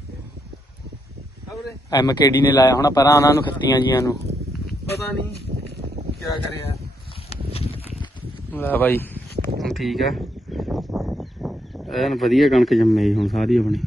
ਖਬਰੇ ਐਮਕੇਡੀ ਨੇ ਲਾਇਆ ਹੋਣਾ ਪਰਾਂ ਉਹਨਾਂ ਨੂੰ ਖੱਤੀਆਂ ਜੀਆਂ ਨੂੰ। ਪਤਾ ਨਹੀਂ ਕਿਆ ਕਰਿਆ। ਲੈ ਬਾਈ ਹੁਣ ਠੀਕ ਹੈ ਐਨ ਵਧੀਆ ਕਣਕ ਜੰਮੇ ਹੁਣ ਸਾਰੀ ਆਪਣੀ।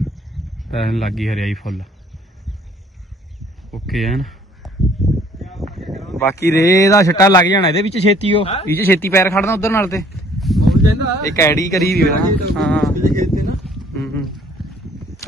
ਪੈਣ ਲੱਗੀ ਹਰਿਆਈ ਫੁੱਲ। ਓਕੇ ਐਨ। ਬਾਕੀ ਰੇ ਦਾ ਛੱਟਾ ਲੱਗ ਜਾਣਾ ਇਹਦੇ ਵਿੱਚ ਛੇਤੀ ਉਹ। ਇਹ ਚ ਛੇਤੀ ਪੈਰ ਖੜਨਾ ਉਧਰ ਨਾਲ ਤੇ। ਹੋਰ ਜਾਂਦਾ। ਇੱਕ ਐਡੀ ਕਰੀ ਵੀ ਹੂੰ।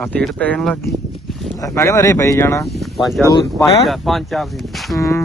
ਆ ਤੇੜ ਪੈਣ ਲੱਗ ਗਈ। ਮੈਂ ਕਹਿੰਦਾ ਰੇ ਪਈ ਜਾਣਾ। ਪੰਜ ਚਾਰ ਦਿਨ- ਪੰਜ- ਚਾਰ ਪੰਜ ਚਾਰ ਦਿਨ। ਹੂੰ।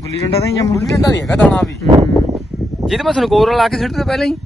ਗੁੱਲੀ ਡੰਡਾ ਤਾਂ ਹੀ ਜੰਮ ਮੁੱਢੀ ਡੰਡਾ ਨਹੀਂ ਹੈਗਾ ਦਾਣਾ ਵੀ। ਹੂੰ। ਜਿਹਦੇ ਮੈਂ ਸਨਕੋਰ ਲਾ ਕੇ ਸਿੱਟ ਤੇ ਪਹਿਲਾਂ ਹੀ।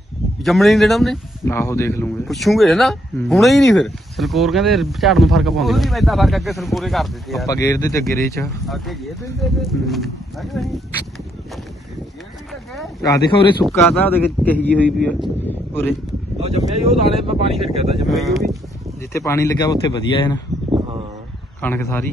ਜੰਮਣੇ ਨਹੀਂ ਦੇਣਾ ਉਹਨੇ। ਆਹੋ ਦੇਖ ਲੂੰਗੇ ਪੁੱਛੂਗੇ ਨਾ। ਹੂੰ। ਹੁਣੇ ਹੀ ਨਹੀਂ ਫਿਰ। ਸਲਕੋਰ ਕਹਿੰਦੇ ਝਾੜ ਨੂੰ ਫ਼ਰਕ ਪਾਉਂਦੀ ਉਹਦੀ ਮੈਦਾ ਫ਼ਰਕ ਅੱਗੇ ਸਨਕੋਰੇ ਕਰ ਦਿੱਤੇ ਆਪਾਂ ਗੇਰਦੇ ਤੇ ਅੱਗੇ ਰੇ ਚ ਅੱਗੇ ਗਏ ਦਿੰਦੇ ਤੇ ਗੇਰ ਤੇ ਆ ਦੇਖੋ ਉਰੇ ਸੁੱਕਾ ਤਾਂ ਉਹਦੇ ਕਹੀ ਹੋਈ ਵੀ ਆ। ਉਰੇ। ਉਹ ਜੰਮਿਆ ਹੀ ਉਹ ਦਾਣੇ ਪਾ ਪਾਣੀ ਫਿਰ ਕਰਦਾ ਜੰਮਿਆ ਹੀ ਉਹ ਵੀ। ਜਿੱਥੇ ਪਾਣੀ ਲੱਗਿਆ ਉੱਥੇ ਵਧੀਆ ਹੈ ਨਾ। ਹਾਂ। ਕਣਕ ਸਾਰੀ।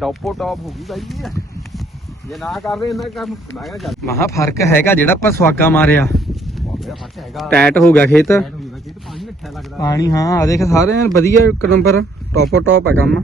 ਟੌਪੋ ਟੌਪ ਹੋ ਗਈ ਬਾਈ ਜੀ ਜੇ ਨਾ ਕਰਦੇ ਇਹਨਾਂ ਕੰਮ ਮੈਂ ਚੱਲ। ਮਹਾ ਫ਼ਰਕ ਹੈਗਾ ਜਿਹੜਾ ਆਪਾਂ ਸਵਾਗਾ ਮਾਰਿਆ। ਬਾਬੇ ਫ਼ਰਕ ਹੈਗਾ। ਟੈਟ ਹੋ ਗਿਆ ਖੇਤ। ਪਾਣੀ ਰੱਖਿਆ ਲੱਗਦਾ। ਪਾਣੀ ਹਾਂ ਆ ਦੇਖ ਸਾਰੇ ਵਧੀਆ ਇੱਕ ਨੰਬਰ ਟੌਪੋ ਟੌਪ ਹੈ ਕੰਮ।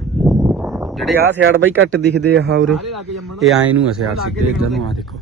ਜਿਹੜੇ ਆ ਸਿਆੜ ਬਾਈ ਘੱਟ ਦਿਖਦੇ ਆ ਉਰੇ। ਸਾਰੇ ਲੱਗ ਜੰਮਣ। ਇਹ ਆਏ ਨੂੰ ਆ ਸਿਆੜ ਸਿੱਧੇ ਇੱਧਰ ਨੂੰ ਆ ਦੇਖੋ।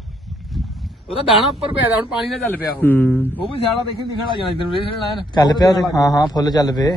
ਉਹਦਾ ਦਾਣਾ ਉੱਪਰ ਪਿਆ ਦਾ ਹੁਣ ਪਾਣੀ ਨਾਲ ਚੱਲ ਪਿਆ ਉਹ। ਹੂੰ। ਉਹ ਵੀ ਸਿਆੜਾ ਦੇਖਣ ਦਿਖਣ ਲੱਗ ਜਾਣਾ ਇਧਰ ਨੂੰ। ਰੇਸ ਲੈਣਾ ਚੱਲ ਪਿਆ ਉਹਦੇ ਹਾਂ ਹਾਂ ਫੁੱਲ ਚੱਲ ਪਏ।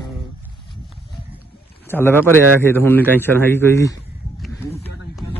ਚੱਲ ਪਿਆ ਭਰਿਆ ਆ ਖੇਤ ਹੁਣ ਨਹੀਂ ਟੈਨਸ਼ਨ ਹੈਗੀ ਕੋਈ ਵੀ।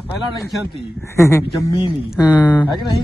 ਪਹਿਲਾਂ ਟੈਨਸ਼ਨ ਤੀ ਵੀ ਜੰਮੀ ਨਹੀਂ ਹਾਂ। ਹੈ ਕਿ ਨਹੀਂ?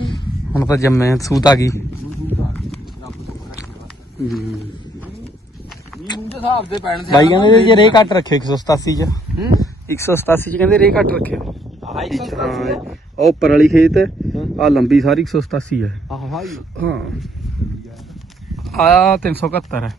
ਹੁਣ ਤਾਂ ਜੰਮੇ ਸੂਤ ਆ ਗਈ। ਬਾਈ ਕਹਿੰਦੇ ਜੇ ਰੇ ਘੱਟ ਰੱਖੇ 187 ਚ। ਹੂੰ। 187 ਚ ਕਹਿੰਦੇ ਰੇ ਘੱਟ ਰੱਖੇ ਆਹ 187 ਉਹ ਉੱਪਰ ਵਾਲੀ ਖੇਤ ਆ ਲੰਬੀ ਸਾਰੀ 187 ਹੈ। ਆਹ ਹਾਈ। ਹਾਂ। ਆ 371 ਹੈ।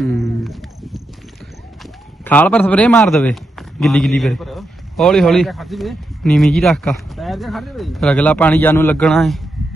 ਹੂੰ। ਖਾਲ ਪਰ ਸਪਰੇ ਮਾਰ ਦੇਵੇ। ਗਿੱਲੀ ਗਿੱਲੀ ਫਿਰ। ਹੌਲੀ ਹੌਲੀ। ਨੀਵੀਂ ਜੀ ਰੱਖ ਆ। ਪੈਰ ਦੇ ਖੜਦੇ ਵੇ ਫਿਰ ਅਗਲਾ ਪਾਣੀ ਜਾਨੂੰ ਲੱਗਣਾ ਹੈ।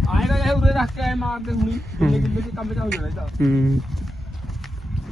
ਆਏਗਾ ਇਹ ਉਰੇ ਰੱਖ ਕੇ ਐਂ ਮਾਰਦੇ ਹੁਣੀ। ਕਿੰਨੇ ਕਿੰਨੇ ਦੇ ਕੰਮ ਚ ਹੋ ਜਾਣਾ ਇਹਦਾ। ਹੂੰ।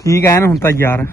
ਠੀਕ ਹੈ ਨਾ ਹੁਣ ਤਾਂ ਯਾਰ। ਹੈ?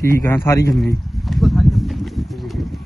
ਠੀਕ ਆ ਸਾਰੀ ਜੰਮੀ। ਉਹ ਸਾਰੀ ਜੰਮੀ।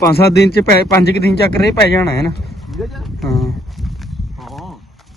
ਪੰਜ ਸੱਤ ਦਿਨ ਚ ਪੈ- ਪੰਜ ਕੁ ਦਿਨ ਚੱਕ ਰੇ ਪੈ ਜਾਣਾ ਹੈ ਨਾ। ਠੀਕ ਹੈ ਜੀ। ਹਾਂ। ਹਾਂ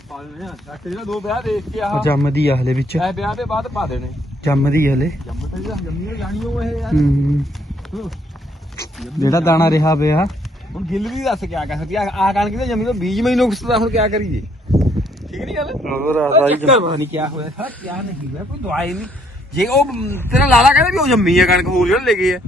ਪਾ ਦੇਣੇ ਆ ਰੱਖ ਜਿਹੜਾ ਦੋ ਵਿਆਹ ਦੇਖ ਕੇ ਆਹ ਜੰਮਦੀ ਆ ਹਲੇ ਵਿੱਚ। ਇਹ ਵਿਆਹ ਦੇ ਬਾਅਦ ਪਾ ਦੇਣੇ। ਜੰਮਦੀ ਆ ਹਲੇ। ਜੰਮ ਤਾਂ ਜਿਹੜਾ ਜੰਮੀ ਜਾਣੀ ਉਹ ਇਹ ਯਾਰ। ਜਿਹੜਾ ਦਾਣਾ ਰਿਹਾ ਪਿਆ। ਹੁਣ ਗਿੱਲ ਵੀ ਦੱਸ ਕਿਆ ਕਰ ਸਕਦੀ ਆ। ਆਹ ਕਣਕ ਦੇ ਜੰਮੀ ਤੋਂ ਬੀਜ ਮਈ ਨੁਕਸ ਦਾ ਹੁਣ ਕਿਆ ਕਰੀਏ? ਠੀਕ ਨਹੀਂ ਗੱਲ? ਹੋਰ ਉਹ ਚੱਕਰ ਪਤਾ ਨਹੀਂ ਕਿਆ ਹੋਇਆ। ਸਰ ਕਿਆ ਨਹੀਂ ਹੋਇਆ ਕੋਈ ਦਵਾਈ ਨਹੀਂ ਜੇ ਉਹ ਤੇਰਾ ਲਾਲਾ ਕਹਿੰਦਾ ਵੀ ਉਹ ਜੰਮੀ ਆ ਕਣਕ ਹੋਰ ਜਿਹੜਾ ਲੈ ਗਏ ਆ।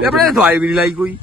ਤੇ ਆਪਣੇ ਦਵਾਈ ਵੀ ਲਾਈ ਕੋਈ।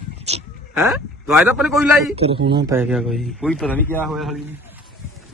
ਹੈ? ਦਵਾਈ ਤਾਂ ਆਪਣੇ ਕੋਈ ਲਾਈ। ਕਰ ਹੋਣਾ ਪੈ ਗਿਆ ਕੋਈ। ਕੋਈ ਪਤਾ ਨਹੀਂ ਕੀ ਹੋਇਆ ਹਲੀ।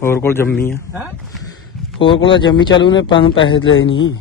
ਹੋਰ ਕੋਲ ਜੰਮੀ ਆ। ਹੈ? ਹੋਰ ਕੋਲ ਜੰਮੀ ਚਾਲੂ ਨੇ ਪੰਜ ਪੈਸੇ ਲਏ ਨਹੀਂ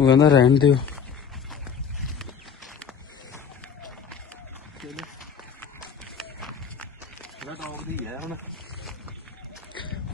ਉਹ ਕਹਿੰਦਾ ਰਹਿਣ ਦਿਓ।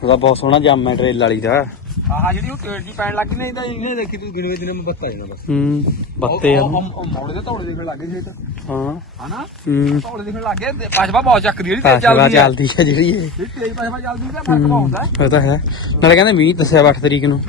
ਉਹਦਾ ਬਹੁਤ ਸੋਹਣਾ ਜੰਮ ਹੈ ਟ੍ਰੇਲ ਵਾਲੀ ਦਾ। ਆਹ ਜਿਹੜੀ ਉਹ ਟੇੜ ਜੀ ਪੈਣ ਲੱਗੀ ਨਹੀਂ ਤਾਂ ਇਹਨੇ ਦੇਖੀ ਤੂੰ ਗਿਣਵੇਂ ਦਿਨ ਮੈਂ ਬੱਤਾ ਜਾਣਾ ਬਸ। ਹੂੰ ਬੱਤੇ ਆ। ਉਹ- ਉਹ- ਉਹ ਮੋੜੇ ਦੇ ਧੌੜੇ ਦੇਖਣ ਲੱਗੇ ਛੇਤ ਹਾਂ। ਹਨਾ? ਹੂੰ। ਧੌੜੇ ਦੇਖਣ ਲੱਗੇ ਪਛਵਾ ਬਹੁਤ ਚੱਕਦੀ ਜਿਹੜੀ ਤੇਜ਼ ਪਾਸਵਾ ਚੱਲਦੀ ਹੈ ਚੱਲਦੀ ਹੈ ਜਿਹੜੀ ਇਹ। ਜਿਹੜੀ ਤੇਜ਼ ਪਛਵਾ ਚੱਲਦੀ ਉਹਦਾ ਫ਼ਰਕ ਪਾਉਂਦਾ ਉਹ ਤਾਂ ਹੈ। ਨਾਲੇ ਕਹਿੰਦੇ ਮੀਂਹ ਦੱਸਿਆ ਵਾ 8 ਤਰੀਕ ਨੂੰ।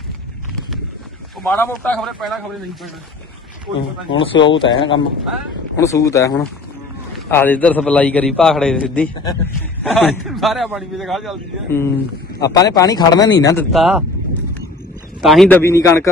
ਉਹ ਮਾੜਾ ਮੋਟਾ ਖਬਰੇ ਪੈਣਾ ਖਬਰੇ ਨਹੀਂ ਪੈਣਾ ਕੋਈ ਪਤਾ ਹੁਣ ਸੂਤ ਹੈ ਨਾ ਕੰਮ। ਨਹੀਂ ਹੈ? ਹੁਣ ਸੂਤ ਹੈ ਹੁਣ। ਆ ਇੱਧਰ ਸਪਲਾਈ ਕਰੀ ਭਾਖੜੇ ਸਿੱਧੀ। ਸਾਰੇ ਪਾਣੀ ਵਿੱਚ ਖਾ ਚੱਲਦੀ ਹੈ ਹੂੰ ਆਪਾਂ ਨੇ ਪਾਣੀ ਖੜਨਾ ਨਹੀਂ ਨਾ ਦਿੱਤਾ। ਤਾਂ ਹੀ ਦਬੀ ਨਹੀਂ ਕਣਕ।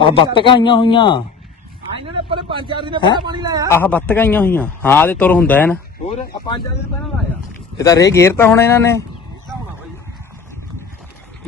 ਆਹ ਬੱਤਕਾਂ ਆਈਆਂ ਹੋਈਆਂ। ਆ ਇਹਨਾਂ ਨੇ ਪਹਿਲੇ 5-4 ਦਿਨ ਪਹਿਲਾਂ ਪਾਣੀ ਲਾਇਆ। ਆਹ ਬੱਤਕਾਂ ਆਈਆਂ ਹੋਈਆਂ। ਹਾਂ ਤੇ ਤੁਰ ਹੁੰਦਾ ਹੈ ਨਾ। ਹੋਰ ਆ 5-4 ਦਿਨ ਪਹਿਲਾਂ ਲਾਇਆ। ਇਹ ਤਾਂ ਰੇ ਗੇਰ ਤਾਂ ਹੁਣ ਇਹਨਾਂ ਨੇ।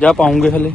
ਜਾ ਪਾਉਂਗੇ ਹਲੇ।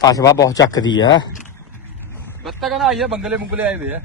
ਪਛਵਾ ਬਹੁਤ ਚੱਕਦੀ ਆ। ਬੱਤਾ ਕਹਿੰਦਾ ਆਈ ਆ ਬੰਗਲੇ ਮੁੰਗਲੇ ਆਏ ਵੇ ਆ।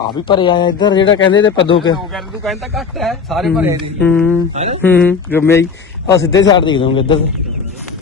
ਆ ਵੀ ਭਰੇ ਆਇਆ ਇੱਧਰ ਜਿਹੜਾ ਕਹਿੰਦੇ ਤੇ ਪੱਦੋ ਕੇ ਤੂੰ ਕਹਿੰਦਾ ਘੱਟ ਹੈ ਸਾਰੇ ਭਰੇ ਦੇ ਹੂੰ ਹੂੰ ਜੰਮੇ ਹੀ। ਆ ਸਿੱਧੇ ਸਾਈਡ ਦੇਖ ਦੋਗੇ ਇੱਧਰ।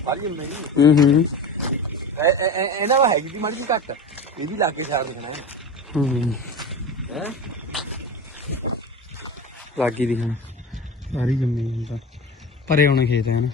ਸਾਰੀ ਨਹੀਂ। ਹੂੰ ਹੂੰ। ਇਹਨਾਂ ਵਾ ਹੈਗੀ ਦੀ ਮਾੜੀ ਜਿਹੀ ਘੱਟ। ਇਹ ਵੀ ਲਾਗੇ ਛਾੜ ਦੇਣਾ ਹੈ। ਹੂੰ ਹੈ। ਲੱਗੀ ਦੀ ਹੁਣ ਸਾਰੀ ਜੰਮੀ ਤਾਂ ਭਰੇ ਹੋਣੇ ਖੇਤ ਹੈ ਨਾ।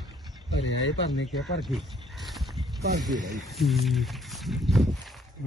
ਅਰੇ ਆਏ ਭਰਨੇ ਕਿਆ? ਭਰ ਕੇ ਭਰ ਦੇ ਭਾਈ ਹੂੰ।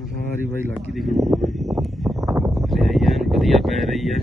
ਸਾਰੀ ਬਾਈ ਲੱਗੀ ਦੀ ਤੇ ਆਈ ਐਨ ਵਧੀਆ ਪੈ ਰਹੀ ਹੈ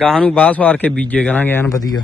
ਗਾਹ ਨੂੰ ਬਾਹ ਸਵਾਰ ਕੇ ਬੀਜੇ ਕਰਾਂਗੇ ਐਨ ਵਧੀਆ।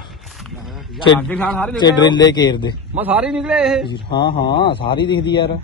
ਅੱਗੇ ਛਾੜ ਸਾਰੇ ਤੇ ਨਿਕਲੇ ਡਰਿੱਲੇ ਘੇਰ ਦੇ ਮੈਂ ਸਾਰੇ ਹੀ ਨਿਕਲੇ ਇਹ। ਹਾਂ ਹਾਂ ਸਾਰੀ ਦਿਖਦੀ ਯਾਰ।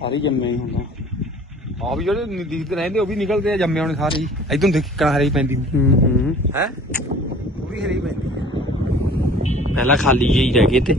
ਸਾਰੀ ਜੰਮੇ ਹੀ ਹੁੰਦਾ ਆ ਵੀ ਜਿਹੜੇ ਨੀ- ਦਿਖਦੇ ਰਹਿੰਦੇ ਉਹ ਵੀ ਨਿਕਲਦੇ ਆ ਜੰਮੇ ਹੋਣੇ ਸਾਰੇ ਹੀ। ਇਦੋਂ ਦੇਖ ਕਿਹੜਾ ਹਰੀ ਪੈਂਦੀ ਹੂੰ ਹੂੰ। ਹੈ? ਉਹ ਵੀ ਹਰੀ ਪੈਂਦੀ ਪਹਿਲਾਂ ਖਾਲੀ ਜਿਹੀ ਰਹਿ ਗਏ ਤੇ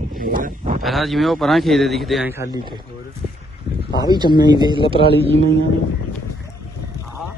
ਪਹਿਲਾਂ ਜਿਵੇਂ ਉਹ ਪਰਾਂ ਖੇਤ ਦਿਖਦੇ ਐ ਖਾਲੀ ਤੇ ਹੋਰ? ਆ ਵੀ ਜੰਮੇ ਹੀ ਦੇਖ ਲੈ ਪਰਾਲੀ ਜੀ ਮਈਆਂ ਨੇ। ਹਾਂ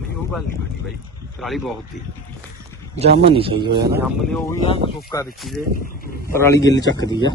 ਨਹੀਂ ਉਹ ਗੱਲ ਨਹੀਂ ਬਾਈ। ਪਰਾਲੀ ਬਹੁਤ ਸੀ। ਜਾਮਨ ਨਹੀਂ ਸਹੀ ਹੋਇਆ ਨਾ। ਜੰਮ ਨੇ ਉਹ ਵੀ ਆ ਸੁੱਕਾ ਦਿੱਤੀ ਦੇ ਪਰਾਲੀ ਗਿੱਲ ਚੱਕਦੀ ਆ।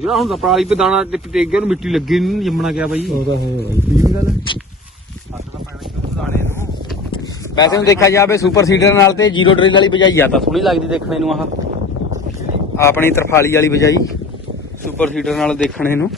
ਜਿਹੜਾ ਹੁਣ ਤਾਂ ਪਰਾਲੀ ਤੇ ਦਾਣਾ ਟਿਪ ਟੇਕ ਗਿਆ ਉਹਨੂੰ ਮਿੱਟੀ ਲੱਗੀ ਨਹੀਂ ਜੰਮਣਾ ਗਿਆ ਬਾਈ? ਉਹਦਾ ਹੈ ਬਾਈ ਠੀਕ ਗੱਲ ਤਾਂ ਨੂੰ। ਵੈਸੇ ਨੂੰ ਦੇਖਿਆ ਜਾਵੇ ਸੁਪਰ ਸੀਡਰ ਨਾਲ ਤੇ ਜ਼ੀਰੋ ਡਰਿਲ ਵਾਲੀ ਬਜਾਈ ਆ ਤਾਂ ਸੋਹਣੀ ਲੱਗਦੀ ਦੇਖਣੇ ਨੂੰ ਆਹ। ਆਪਣੀ ਤਰਫਾਲੀ ਵਾਲੀ ਬਜਾਈ ਸੁਪਰ ਸੀਡਰ ਨਾਲ ਦੇਖਣੇ ਨੂੰ।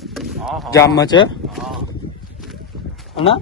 ਜੰਮ ਚ। ਹਨਾ?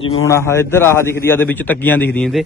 ਜਿਵੇਂ ਹੁਣ ਆਹ ਇੱਧਰ ਆਹ ਦਿਖਦੀ ਆ ਦੇ ਵਿੱਚ ਤੱਗੀਆਂ ਦਿਖਦੀਆਂ ਇਹਦੇ।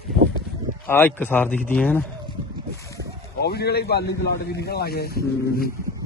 ਆਹ ਇੱਕ ਸਾਰ ਦਿਖਦੀਆਂ ਹਨ। ਉਹ ਵੀ ਨਿਕਲੇ ਬਾਲੀ ਪਲਾਟ ਵੀ ਨਿਕਲ ਆ ਗਏ।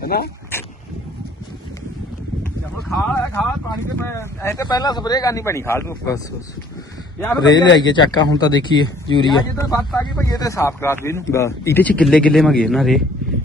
ਹੈਨਾ? ਜਮਨ ਖਾਲ ਹੈ ਖਾਲ ਪਾਣੀ ਤੇ ਐ ਤੇ ਪਹਿਲਾਂ ਸਪਰੇਅ ਕਰਨੀ ਪੈਣੀ ਖਾਲ ਨੂੰ ਬਸ ਬਸ। ਯਾਰ ਰੇ ਲਿਆਈਏ ਚੱਕਾ ਹੁਣ ਤਾਂ ਦੇਖੀਏ ਯੂਰੀਆ। ਜਿੱਦਾਂ ਬੱਤ ਆ ਗਈ ਭਈ ਇਹ ਤੇ ਸਾਫ਼ ਕਰਾ ਦੇ ਇਹਨੂੰ। ਬਸ ਇਹਦੇ ਚ ਕਿੱਲੇ ਕਿੱਲੇ ਮਗੇ ਨਾ ਰੇ।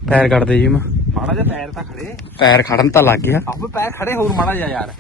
ਪੈਰ ਕੱਢਦੇ ਜੀ ਮੈਂ। ਮਾੜਾ ਜਿਹਾ ਪੈਰ ਤਾਂ ਖੜੇ। ਪੈਰ ਖੜਨ ਤਾਂ ਲੱਗ ਗਿਆ। ਆਪੇ ਪੈਰ ਖੜੇ ਹੋਰ ਮਾੜਾ ਜਿਹਾ ਯਾਰ।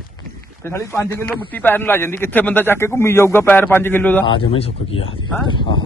ਤੇ ਸਾਲੀ 5 ਕਿਲੋ ਮਿੱਟੀ ਪੈਰ ਨੂੰ ਲਾ ਜਾਂਦੀ ਕਿੱਥੇ ਬੰਦਾ ਚੱਕ ਕੇ ਘੁੰਮੀ ਜਾਊਗਾ ਪੈਰ 5 ਕਿਲੋ ਦਾ? ਆ ਜਮਾ ਹੀ ਸੁੱਕ ਗਿਆ। ਹਾਂ?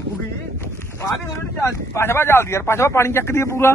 ਹਾਂ ਕੁੜੀ ਪਾਣੀ ਦੇ ਵਿੱਚ ਚੱਲ ਪਾਛਵਾ ਚੱਲਦੀ ਯਾਰ ਪਾਛਵਾ ਪਾਣੀ ਚੱਕਦੀ ਹੈ ਪੂਰਾ।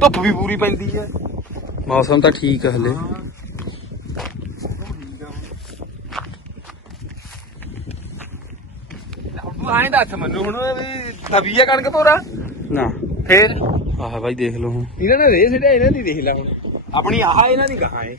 ਧੁੱਪ ਵੀ ਪੂਰੀ ਪੈਂਦੀ ਹੈ ਮੌਸਮ ਤਾਂ ਠੀਕ ਹੈ। ਹਲੇ ਆਏਂ ਦੱਸ ਮੈਨੂੰ ਹੁਣ ਵੀ ਦਬੀ ਆ ਕਣਕ ਤੋਰਾ? ਨਾ। ਫੇਰ? ਆਹ ਬਾਈ ਦੇਖ ਲਓ ਹੁਣ। ਇਹਨਾਂ ਨੇ ਰੇ ਸਿੱਟਿਆ ਇਹਨਾਂ ਦੀ ਦੇਖ ਲੈ ਹੁਣ। ਆਪਣੀ ਆਹ ਇਹਨਾਂ ਦੀ ਗਾਹਾਂ ਏ।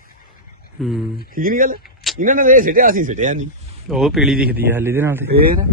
ਹੂੰ। ਠੀਕ ਨਹੀਂ ਗੱਲ? ਇਹਨਾਂ ਨੇ ਰੇ ਸਿੱਟਿਆ ਅਸੀਂ ਸਿੱਟਿਆ ਨਹੀਂ ਉਹ ਪੀਲੀ ਦਿਖਦੀ ਆ ਹਲੇ ਦੇ ਨਾਲ ਤੇ। ਫੇਰ?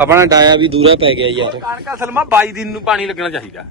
ਆਪਣਾ ਡਾਇਆ ਵੀ ਦੂਰਾ ਪੈ ਗਿਆ ਯਾਰ ਕਣਕ ਅਸਲ 22 ਦਿਨ ਨੂੰ ਪਾਣੀ ਲੱਗਣਾ ਚਾਹੀਦਾ।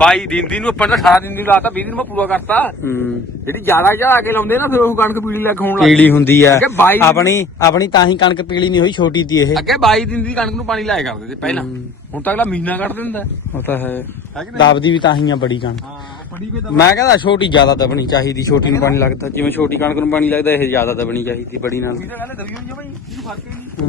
22 ਦਿਨ ਦੀ ਨੂੰ ਆਪਾਂ ਨੇ 18 ਦਿਨ ਦੀ ਲਾਤਾ 20 ਦਿਨ ਮੈਂ ਪੂਰਾ ਕਰਤਾ। ਹੂੰ। ਜਿਹੜੀ ਜ਼ਿਆਦਾ ਚੜਾ ਕੇ ਲਾਉਂਦੇ ਨਾ ਫਿਰ ਉਹ ਕਣਕ ਪੀਲੀ ਲੱਗ ਹੋਣ ਲੱਗ ਪੀਲੀ ਹੁੰਦੀ ਆ। ਅੱਗੇ ਬਾਈ- ਆਪਣੀ ਆਪਣੀ ਤਾਂ ਹੀ ਕਣਕ ਪੀਲੀ ਨਹੀਂ ਹੋਈ ਛੋਟੀ ਦੀ ਇਹ। ਅੱਗੇ 22 ਦਿਨ ਦੀ ਕਣਕ ਨੂੰ ਪਾਣੀ ਲਾਇਆ ਕਰਦੇ ਤੇ ਪਹਿਲਾਂ। ਹੂੰ। ਹੁਣ ਤਾਂ ਅਗਲਾ ਮਹੀਨਾ ਕੱਢ ਦਿੰਦਾ। ਉਹ ਤਾਂ ਹੈ। ਹੈ ਕਿ ਨਹੀਂ? ਦਬਦੀ ਵੀ ਤਾਂ ਹੀ ਆ ਬੜੀ ਕਣਕ। ਹਾਂ ਪੜੀ ਵੀ ਮੈਂ ਕਹਿੰਦਾ ਛੋਟੀ ਜ਼ਿਆਦਾ ਦਬਣੀ ਚਾਹੀਦੀ ਛੋਟੀ ਨੂੰ ਪਾਣੀ ਲੱਗਦਾ। ਜਿਵੇਂ ਛੋਟੀ ਕਣਕ ਨੂੰ ਪਾਣੀ ਲੱਗਦਾ ਇਹ ਜ਼ਿਆਦਾ ਦਬਣੀ ਚਾਹੀਦੀ ਬੜੀ ਨਾਲ। ਤਾਂ ਗੱਲ ਦਵੀ ਹੋਈ ਆ ਬਈ ਇਹਨੂੰ ਫ਼ਰਕ ਹੀ ਨਹੀਂ।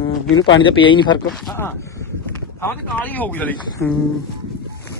ਹੂੰ ਇਹਨੂੰ ਪਾਣੀ ਦਾ ਪਿਆ ਹੀ ਨਹੀਂ ਫ਼ਰਕ। ਹਾਂ ਹਾਂ। ਹਾਂ ਤੇ ਕਾਲੀ ਹੋ ਗਈ ਸਾਲੀ ਹੂੰ।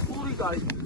ਪੂਰੀ ਕਾਲੀ।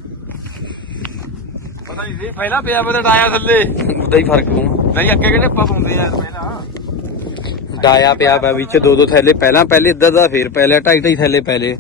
ਪਤਾ ਨਹੀਂ ਸੀ ਪਹਿਲਾਂ ਪਿਆ ਪਤਾ ਡਾਇਆ ਥੱਲੇ। ਉਹਦਾ ਹੀ ਫ਼ਰਕ ਹੋਣਾ ਨਹੀਂ ਅੱਗੇ ਕਿਹੜੇ ਆਪਾਂ ਪਾਉਂਦੇ ਯਾਰ ਪਹਿਲਾਂ ਡਾਇਆ ਪਿਆ ਵਾ ਵਿੱਚ ਦੋ ਦੋ ਥੈਲੇ ਪਹਿਲਾਂ ਪਹਿਲੇ ਇੱਧਰ ਦਾ ਫੇਰ ਪੈ ਲਿਆ ਢਾਈ ਢਾਈ ਥੈਲੇ ਪੈ ਲਏ।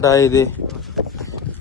ਡਾਏ ਦੇ।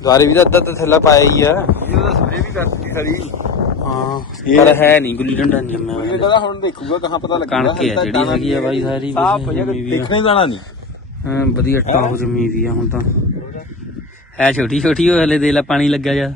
ਦੁਆਰੇ ਵੀ ਤਾਂ ਅੱਧਾ ਤਾਂ ਥੈਲਾ ਪਾਇਆ ਹੀ ਆ। ਇਹ ਤਾਂ ਸਪਰੇ ਵੀ ਕਰਤੀ ਸਾਲੀ ਹਾਂ ਪਰ ਹੈ ਨਹੀਂ ਗੁੱਲੀ ਡੰਡਾ ਨਹੀਂ ਜੰਮਿਆ ਇਹ। ਕਹਿੰਦਾ ਹੁਣ ਦੇਖੂਗਾ ਕਹਾਂ ਪਤਾ ਲੱਗਦਾ ਕਣਕ ਹੀ ਜਿਹੜੀ ਹੈਗੀ ਆ ਬਾਈ ਸਾਰੀ ਸਾਫ਼ ਵੀ ਆ। ਦੇਖਣੇ ਜਾਣਾ ਨਹੀਂ ਹਾਂ ਵਧੀਆ ਟਾਪ ਜੰਮੀ ਵੀ ਆ ਹੁਣ ਤਾਂ। ਹੈ ਛੋਟੀ ਛੋਟੀ ਹੋ ਹਲੇ ਦੇ ਲੈ ਪਾਣੀ ਲੱਗਾ ਜਾ।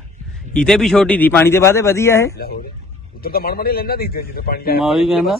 ਇਤੇ ਵੀ ਛੋਟੀ ਦੀ ਪਾਣੀ ਦੇ ਬਾਅਦ ਵਧੀਆ ਇਹ। ਉਧਰ ਤਾਂ ਮਣ ਮਣੇ ਲੈਣਾ ਦਿਖਦੇ ਜਿੱਥੇ ਪਾਣੀ ਮੈਂ ਉਹੀ ਕਹਿੰਦਾ।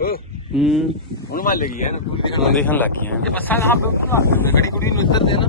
ਹੂੰ। ਹੁਣ ਮੰਨ ਲੱਗੀ ਹੈ ਨਾ ਪੂਰੀ ਦੇਖਣ ਹੁਣ ਲੱਗ ਦੇਖਣ ਲੱਗ ਗਿਆ ਇਹ ਬੱਸਾਂ ਦਾ ਬਿਲਕੁਲ ਲਾ ਦਿੰਦੇ ਗੜੀ ਕੁੜੀ ਨੂੰ ਇੱਧਰ ਦੇ ਨਾ।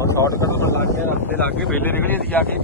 ਔਰ ਸ਼ਾਰਟਕਟ ਤੋਂ ਲੱਗ ਗਿਆ ਰਸਤੇ ਲੱਗ ਕੇ ਵੇਲੇ ਨਿਕਲੀ ਅਸੀਂ ਜਾ ਕੇ।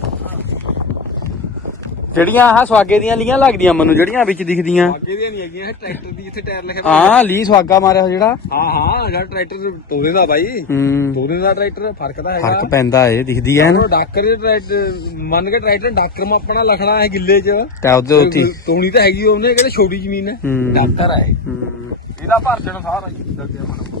ਜਿਹੜੀਆਂ ਆਹ ਸਵਾਗੇ ਦੀਆਂ ਲੀਆਂ ਲੱਗਦੀਆਂ ਮੈਨੂੰ ਜਿਹੜੀਆਂ ਵਿੱਚ ਦਿਖਦੀਆਂ। ਅੱਗੇ ਦੀਆਂ ਨਹੀਂ ਹੈਗੀਆਂ ਇਹ ਟਰੈਕਟਰ ਦੀ ਜਿੱਥੇ ਟਾਇਰ ਲਿਖਿਆ ਹਾਂ ਲੀ ਸਵਾਗਾ ਮਾਰਿਆ ਹੋਇਆ ਜਿਹੜਾ। ਹਾਂ ਹਾਂ ਜਿਹੜਾ ਟਰੈਕਟਰ ਤੋਰੇ ਦਾ ਬਾਈ। ਹੂੰ। ਤੋਰੇ ਦਾ ਟਰੈਕਟਰ ਫ਼ਰਕ ਤਾਂ ਹੈਗਾ। ਫ਼ਰਕ ਪੈਂਦਾ ਏ ਦਿਖਦੀ ਐ ਨਾ। ਉਹ ਡਾਕਰ ਦੇ ਟਰੈਕਟਰ ਮੰਨ ਕੇ ਟਰੈਕਟਰ ਡਾਕਰ ਮਾ ਆਪਣਾ ਲਖਣਾ ਹੈ ਗਿੱਲੇ 'ਚ। ਤੇ ਉਹਦੇ ਉੱਤੇ ਹੀ। ਤੋਣੀ ਤਾਂ ਹੈਗੀ ਉਹਨੇ ਕਿਹੜੇ ਛੋਟੀ ਜ਼ਮੀਨ ਹੈ। ਹੂੰ। ਡਾਕਰ ਹੈ ਹੂੰ। ਇਹਦਾ ਭਰ ਜਾਣਾ ਸਾਰਾ ਹੀ ਲੱਗਿਆ ਮਨ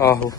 ਆਹੋ।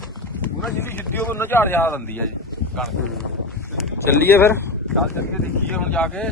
ਉਹਨਾਂ ਜਿਹਦੀ ਜਿੱਦੀ ਉਹ ਉਹਨਾਂ ਝਾੜ ਜਾ ਦਿੰਦੀ ਆ ਜੀ। ਕਣਕ ਚੱਲੀਏ ਫਿਰ। ਚੱਲ ਚੱਲੀਏ ਦੇਖੀਏ ਹੁਣ ਜਾ ਕੇ।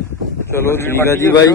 ਚਲੋ ਠੀਕ ਆ ਜੀ ਬਾਈ।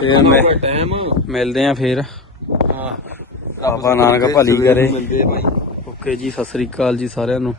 ਫੇਰ। ਮੈਂ ਟਾਈਮ ਮਿਲਦੇ ਆ ਫੇਰ। ਹਾਂ। ਬਾਬਾ ਨਾਨਕ ਭਲੀ ਕਰੇ। ਮਿਲਦੇ ਆ ਭਾਈ ਓਕੇ ਜੀ ਸਤਿ ਸ੍ਰੀ ਅਕਾਲ ਜੀ ਸਾਰਿਆਂ ਨੂੰ।